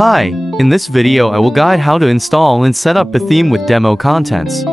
Hi, in this video I will guide how to install and set up a theme with demo contents.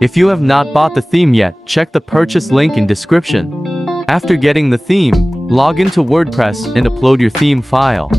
If you have not bought the theme yet, check the purchase link in description. After getting the theme, log into WordPress and upload your theme file.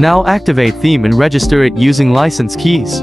Now activate theme and register it using license keys.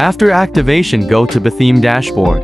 After activation go to the theme dashboard.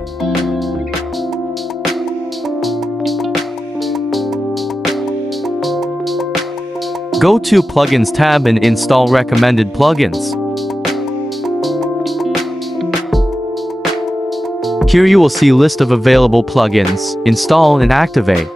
Go to Plugins tab and install recommended plugins. Here you will see list of available plugins, install and activate.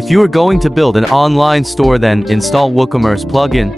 If you are going to build an online store then install WooCommerce plugin.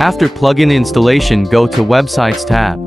After plugin installation go to Websites tab.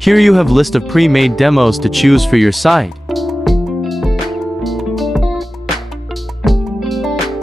Here you have list of pre-made demos to choose for your site.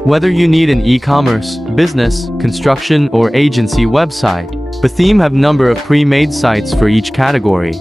Whether you need an e-commerce, business, construction or agency website, Betheme have number of pre-made sites for each category.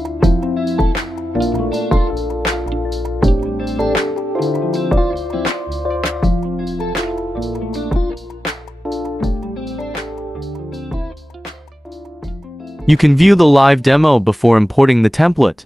You can view the live demo before importing the template.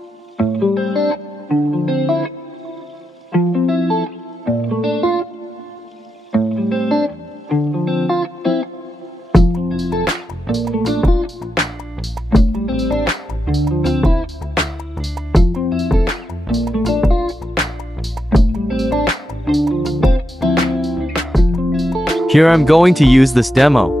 Here I'm going to use this demo.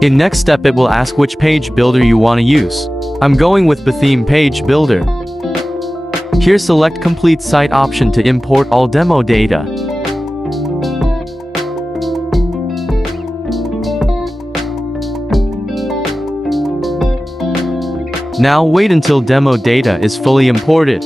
In next step it will ask which page builder you want to use. I'm going with Betheme Page Builder. Here select Complete Site option to import all demo data. Now wait until demo data is fully imported.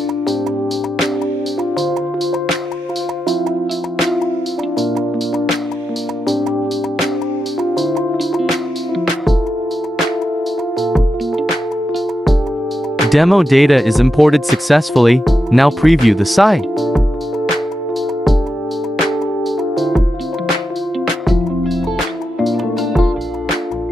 Demo data is imported successfully, now preview the site.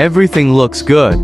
Everything looks good.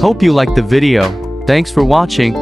Hope you liked the video, thanks for watching,